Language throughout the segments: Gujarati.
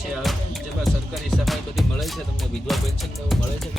પછી આ જેમાં સરકારી સહાય બધી મળે છે તમને વિધવા પેન્શન એવું મળે છે?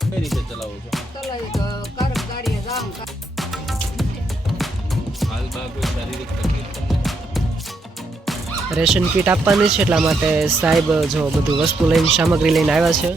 કઈ રીતે ચલાવો છો? ચલાવી તો કારક ગાડીએ જાઉં હાલ કોઈ શારીરિક તકલીફ તમને? રેશન કીટ આપવાની છે એટલા માટે સાહેબ જો બધું વસ્તુ લઈને સામગ્રી લઈને આવ્યા છે.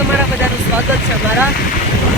તમારા બધાનું સ્વાગત છે મારા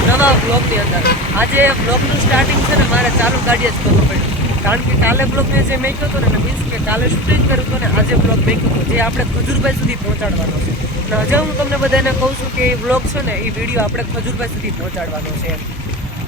નવા બ્લોગની અંદર. આજે બ્લોગનું સ્ટાર્ટિંગ છે ને મારે ચાલુ ગાડીએ જ કરવું પડ્યું. કારણ કે કાલે બ્લોગ મેં જે મેક્યો હતો ને મીન્સ કે કાલે શૂટિંગ કર્યું હતું ને આજે બ્લોગ મેક્યો હતો, જે આપણે ખજૂરભાઈ સુધી પહોંચાડવાનો છે. અને હજે હું તમને બધાને કહું છું કે એ બ્લોગ છે ને એ વીડિયો આપણે ખજૂરભાઈ સુધી પહોંચાડવાનો છે.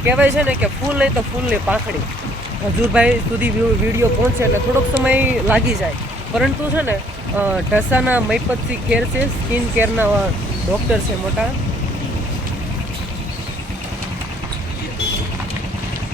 કહેવાય છે ને કે ફૂલ નહીં તો ફૂલની પાંખડી. ખજૂરભાઈ સુધી વીડિયો પહોંચે એટલે થોડોક સમય લાગી જાય. પરંતુ છે ને ઢસાના મૈપતથી ખેર છે સ્કિન કેરના ડૉક્ટર છે મોટા.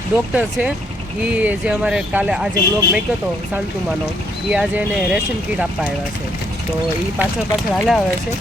ડૉક્ટર છે. એ જે અમારે કાલે આજે બ્લોગ મેક્યો હતો શાંતુમાનો એ આજે એને રેશન કીટ આપવા આવ્યા છે. તો એ પાછળ પાછળ હાલ્યા આવે છે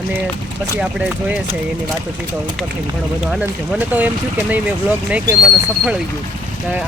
અને પછી આપણે જોઈએ છે એની વાતો ચીતો ઉપરથી ઘણો બધો આનંદ છે. મને તો એમ થયું કે નહીં મેં બ્લોગ મેક્યો મને સફળ ગયું.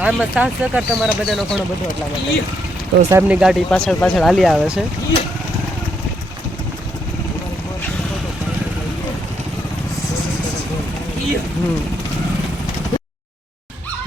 આમાં સાથ સહકાર તમારા બધાનો ઘણો બધો એટલા માટે. તો સાહેબની ગાડી પાછળ પાછળ હાલી આવે છે.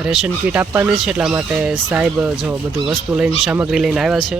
રેશન કીટ આપવાની છે એટલા માટે સાહેબ જો બધું વસ્તુ લઈને, સામગ્રી લઈને આવ્યા છે.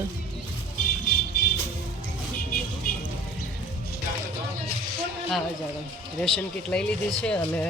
રેશન કીટ લઈ લીધી છે અને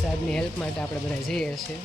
સાહેબની હેલ્પ માટે આપણે બધા જઈએ છીએ.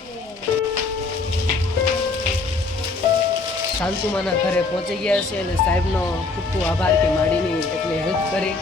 શાંતુમાના ઘરે પહોંચી ગયા છે અને સાહેબનો ખૂબ ખૂબ આભાર કે માડીની એટલી હેલ્પ કરી.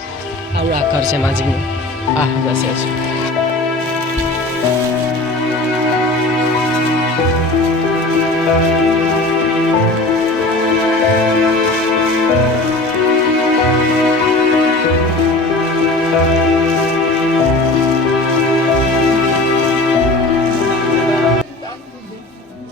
આવડા ઘર છે માજીનું. આ બસ છે.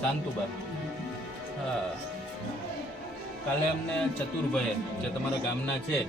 શાંતુબા. હા. કાલે અમને ચતુરભાઈ જે તમારા ગામના છે,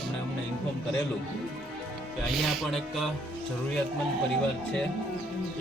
એમણે અમને ઇન્ફોર્મ કરેલું કે અહીંયા પણ એક જરૂરિયાતમંદ પરિવાર છે,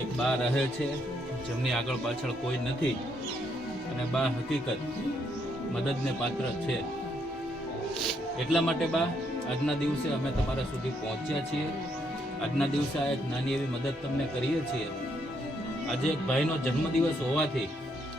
એક બા રહે છે જેમની આગળ પાછળ કોઈ નથી. અને બા હકીકત મદદને પાત્ર છે. એટલા માટે બા, આજના દિવસે અમે તમારા સુધી પહોંચ્યા છીએ. આજના દિવસે આ એક નાની એવી મદદ તમને કરીએ છીએ. આજે એક ભાઈનો જન્મદિવસ હોવાથી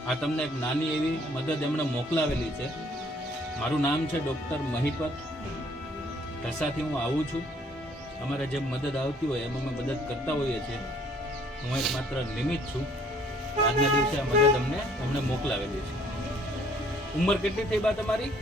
આ તમને એક નાની એવી મદદ એમણે મોકલાવેલી છે. મારું નામ છે ડૉક્ટર મહિપત. ઢસાથી હું આવું છું. અમારે જેમ મદદ આવતી હોય એમ અમે મદદ કરતા હોઈએ છીએ. હું એક માત્ર નિમિત્ત છું. આજના દિવસે આ મદદ અમને એમણે મોકલાવેલી છે. ઉંમર કેટલી થઈ બા તમારી?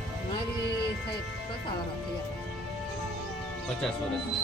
પચાસ વર્ષ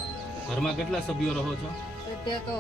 ઘરમાં કેટલા સભ્યો રહો છો? તો તો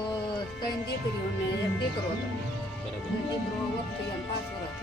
ત્રણ દીકરીઓ ને એક દીકરો હતો. બરાબર. દીકરો વખતે એમ પાંચ વર્ષ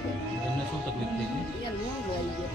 એમને શું તકલીફ થઈ હતી એને ઊંઘ આવી ગયો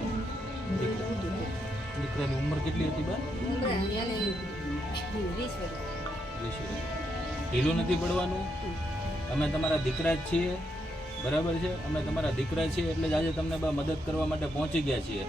દીકરાની ઉંમર કેટલી હતી બા? ઊંઘે એને વીસ વર્ષ. વીસ વર્ષ. ઢીલું નથી પડવાનું? અમે તમારા દીકરા જ છીએ. બરાબર છે? અમે તમારા દીકરા છીએ એટલે જ આજે તમને મદદ કરવા માટે પહોંચી ગયા છીએ.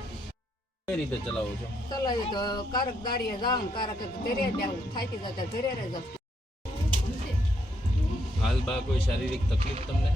કઈ રીતે ચલાવો છો? ચલાવી તો કારક ગાડીએ જાઉં કારક ઘરે જાઉં થાકી જતા ઘરે રહે હાલ બા કોઈ શારીરિક તકલીફ તમને?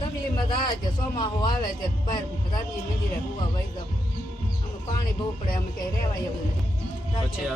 તકલીફમાં જાય છે સોમાહો આવે છે બહાર રાતની મંદિરે હુવા વહી જાઉં. અમે પાણી બહુ પડે અમે ક્યાંય રહેવાય એવું પછી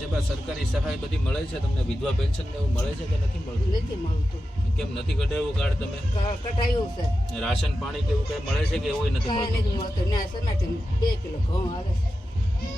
જે બા સરકારી સહાય બધી મળે છે તમને? વિધવા પેન્શન ને એવું મળે છે કે નથી મળતું? નથી મળતું. કેમ નથી કઢાવ્યું કાર્ડ તમે? કઢાયું છે. રાશન પાણી કેવું કઈ મળે છે કે એવું નથી મળતું નથી મળતું? ને સનાટી બે કિલો ઘઉં આવે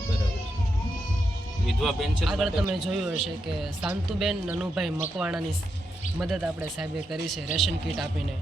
બરાબર વિધવા પેન્શન આગળ તમે જોયું હશે કે શાંતુબેન નનુભાઈ મકવાણાની મદદ આપણે સાહેબે કરી છે રેશન કીટ આપીને.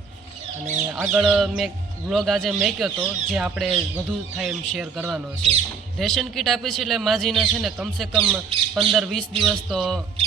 અને આગળ મેં બ્લોગ આજે મેક્યો હતો, જે આપણે વધુ થાય એમ શેર કરવાનો છે. રેશન કીટ આપી છે એટલે માજીને છે ને કમસે કમ પંદર વીસ દિવસ તો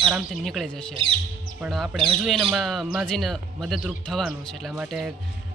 આરામથી નીકળી જશે. પણ આપણે હજુ એને માજીને મદદરૂપ થવાનું છે, એટલા માટે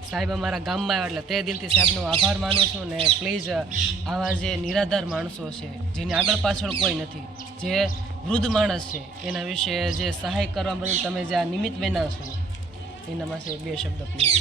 સાહેબ અમારા ગામમાં આવ્યા એટલે તે દિલથી સાહેબનો આભાર માનું છું ને પ્લીઝ આવા જે નિરાધાર માણસો છે, જેની આગળ પાછળ કોઈ નથી, જે વૃદ્ધ માણસ છે, એના વિશે જે સહાય કરવા બદલ તમે જે આ નિમિત્ત બન્યા છો એના માટે બે શબ્દ પ્લીઝ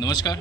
નમસ્કાર.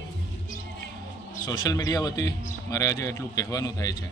સોશિયલ મીડિયા વતી મારે આજે એટલું કહેવાનું થાય છે.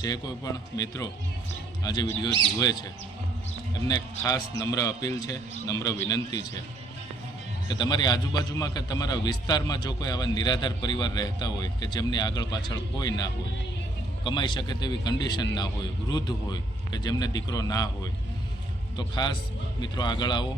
જે કોઈ પણ મિત્રો આજે વીડિયો જુએ છે, એમને ખાસ નમ્ર અપીલ છે, નમ્ર વિનંતી છે કે તમારી આજુબાજુમાં કે તમારા વિસ્તારમાં જો કોઈ આવા નિરાધાર પરિવાર રહેતા હોય કે જેમની આગળ પાછળ કોઈ ના હોય, કમાઈ શકે તેવી કન્ડિશન ના હોય, વૃદ્ધ હોય કે જેમને દીકરો ના હોય, તો ખાસ મિત્રો આગળ આવો,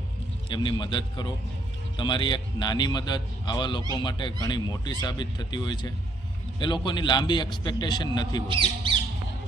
એમની મદદ કરો તમારી એક નાની મદદ આવા લોકો માટે ઘણી મોટી સાબિત થતી હોય છે. એ લોકોની લાંબી એક્સપેક્ટેશન નથી હોતી.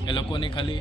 એ લોકોની ખાલી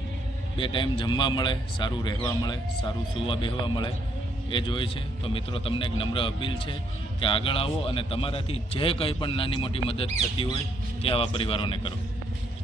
બે ટાઈમ જમવા મળે સારું રહેવા મળે સારું સૂવા બેહવા મળે એ જ હોય છે. તો મિત્રો તમને એક નમ્ર અપીલ છે કે આગળ આવો અને તમારાથી જે કંઈ પણ નાની મોટી મદદ થતી હોય એ આવા પરિવારોને કરો.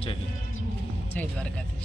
જય હિન્દ. જય દ્વારકાધીશ.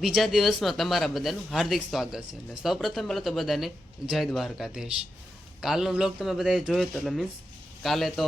બીજા દિવસમાં તમારા બધાનું હાર્દિક સ્વાગત છે. અને સૌપ્રથમ પહેલાં તો બધાને જય દ્વારકાધીશ. કાલનો બ્લોગ તમે બધાએ જોયો તો, એટલે મીન્સ કાલે તો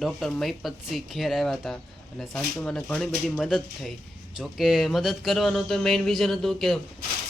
ડૉક્ટર મહિપતસિંહ ખેર આવ્યા હતા અને શાંતુમાને ઘણી બધી મદદ થઈ. જોકે મદદ કરવાનું તો મેઇન વિઝન હતું કે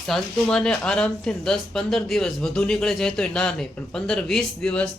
શાંતુમાને આરામથી દસ પંદર દિવસ વધુ નીકળે જાય તોય ના નહીં, પણ પંદર વીસ દિવસ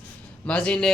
માજીને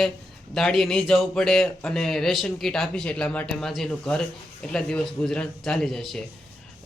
દાડીએ નહીં જવું પડે અને રેશન કીટ આપી છે એટલા માટે માજીનું ઘર એટલા દિવસ ગુજરાત ચાલી જશે.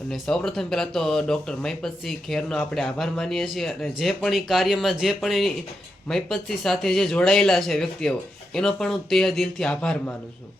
અને સૌપ્રથમ પહેલાં તો ડૉક્ટર મહિપતસિંહ ખેરનો આપણે આભાર માનીએ છીએ અને જે પણ એ કાર્યમાં જે પણ એની મહિપતસિંહ સાથે જે જોડાયેલા છે વ્યક્તિઓ, એનો પણ હું તે દિલથી આભાર માનું છું.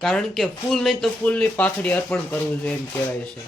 કારણ કે ફૂલ નહીં તો ફૂલની પાખડી અર્પણ કરવું જોઈએ એમ કહેવાય છે.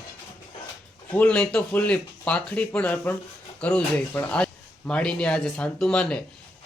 ફૂલ નહીં તો ફૂલની પાખડી પણ અર્પણ કરવું જોઈએ. પણ આ માડીને આજે શાંતુમાને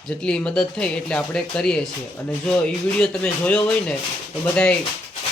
જેટલી મદદ થઈ એટલે આપણે કરીએ છીએ. અને જો એ વીડિયો તમે જોયો હોય ને, તો બધાએ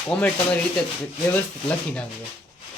કોમેન્ટ તમારી રીતે વ્યવસ્થિત લખી નાખજો.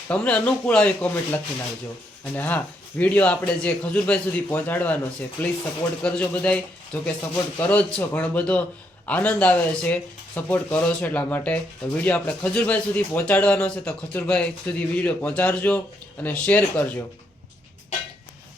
તમને અનુકૂળ આવી કોમેન્ટ લખી નાખજો અને હા વીડિયો આપણે જે ખજૂરભાઈ સુધી પહોંચાડવાનો છે પ્લીઝ સપોર્ટ કરજો બધાય. જો કે સપોર્ટ કરો જ છો, ઘણો બધો આનંદ આવે છે. સપોર્ટ કરો છો એટલા માટે. તો વીડિયો આપણે ખજૂરભાઈ સુધી પહોંચાડવાનો છે, તો ખજૂરભાઈ સુધી વીડિયો પહોંચાડજો અને શેર કરજો.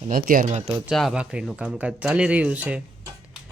અને અત્યારમાં તો ચા ભાખરીનું કામકાજ ચાલી રહ્યું છે.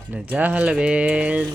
અને જા હાલ બેન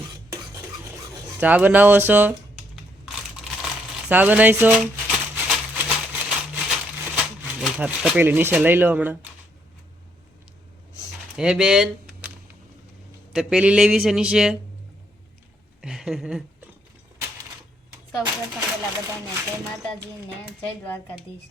ચા બનાવો છો? ચા બનાવીશો? તપેલી નીચે લઈ લો હમણાં. હે બેન, તપેલી લેવી છે નીચે?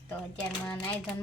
તો અત્યારમાં નાઈ ધન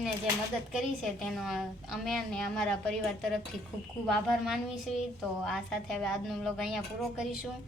ને જે મદદ કરી છે તેનો અમે અને અમારા પરિવાર તરફથી ખૂબ ખૂબ આભાર માનવી છે. તો આ સાથે હવે આજનો બ્લોગ અહીંયા પૂરો કરીશું.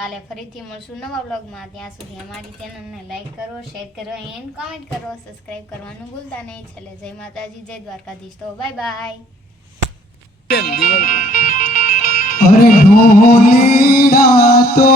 કાલે ફરીથી મળશું નવા બ્લોગમાં ત્યાં સુધી અમારી ચેનલને લાઈક કરો શેર કરો એન્ડ કોમેન્ટ કરો. સબસ્ક્રાઈબ કરવાનું ભૂલતા નહીં. છેલ્લે જય માતાજી જય દ્વારકાધીશ. તો બાય બાય અરે ઢોલીડા તો